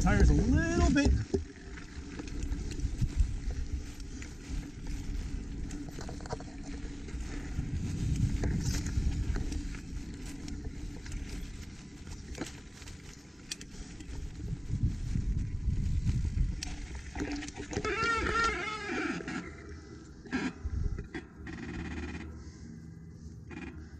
Tire's a little bit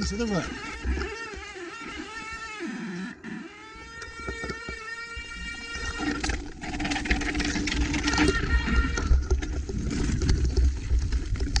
into the rut.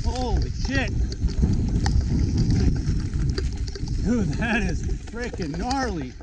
Holy shit. Dude, that is freaking gnarly.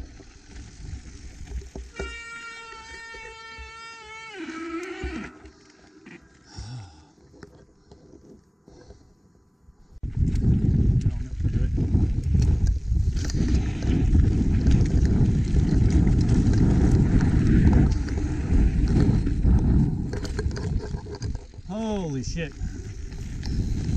Holy shit.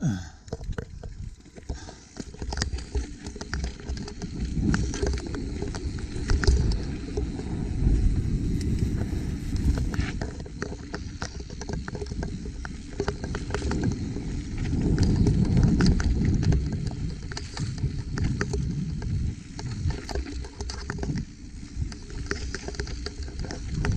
Uh.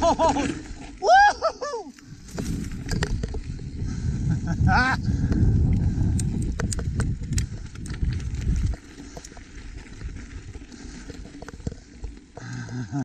woo!